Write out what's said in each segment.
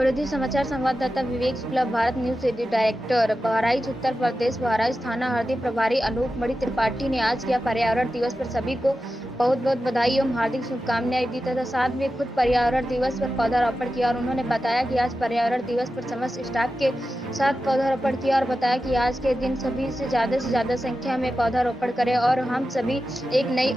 परिधि समाचार संवाददाता Vivek Shukla, Bharat news AD director. Bahraich, Uttar Pradesh, Bahraich थाना हरदी प्रभारी अनूप मणि त्रिपाठी ने आज किया पर्यावरण दिवस पर सभी को बहुत बहुत बधाई एवं हार्दिक शुभकामनाएँ दी तथा साथ में खुद पर्यावरण दिवस पर पौधारोपण किया और उन्होंने बताया कि आज पर्यावरण दिवस पर समस्त स्टाफ के साथ पौधारोपण किया और बताया कि आज के दिन सभी से ज़्यादा से ज़्यादा संख्या में पौधारोपण करें और हम सभी एक नई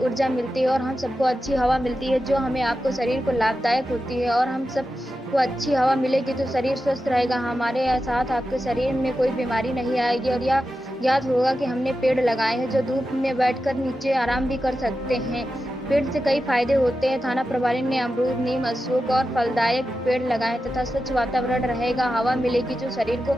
ऊर्जा मिलती है और हम सबको अच्छी हवा मिलती है, जो हमें आपको शरीर को लाभदायक होती है और हम सबको अच्छी हवा मिलेगी तो शरीर स्वस्थ रहेगा। हमारे साथ आपके शरीर में कोई बीमारी नहीं आएगी और यह याद होगा कि हमने पेड़ लगाए हैं जो धूप में बैठकर नीचे आराम भी कर सकते हैं। पेड़ से कई फ़ायदे होते हैं। थाना प्रभारी ने अमरूद, नीम, अशोक और फलदायक पेड़ लगाए तथा स्वच्छ वातावरण रहेगा। हवा मिलेगी जो शरीर को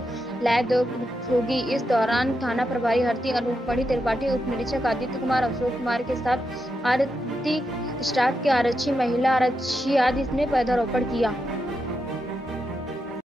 लाभदायक होगी। इस दौरान थाना प्रभारी हरती अनूप मणि त्रिपाठी उप निरीक्षक आदित्य कुमार, अशोक कुमार के साथ आरती स्टाफ के आरक्षी, महिला आरक्षी आदि ने पौधारोपण किया।